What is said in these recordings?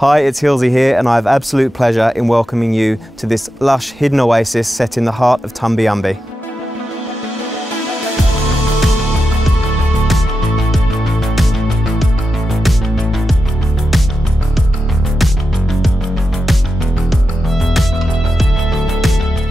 Hi, it's Hilsey here and I have absolute pleasure in welcoming you to this lush hidden oasis set in the heart of Tumbi Umbi.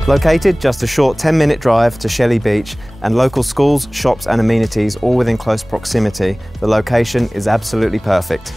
Located just a short 10 minute drive to Shelley Beach and local schools, shops and amenities all within close proximity, the location is absolutely perfect.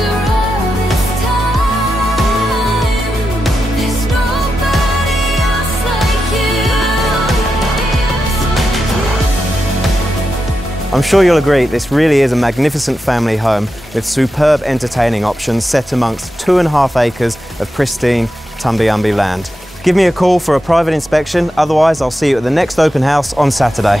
I'm sure you'll agree this really is a magnificent family home with superb entertaining options set amongst two and a half acres of pristine Tumbi Umbi land. Give me a call for a private inspection, otherwise I'll see you at the next open house on Saturday.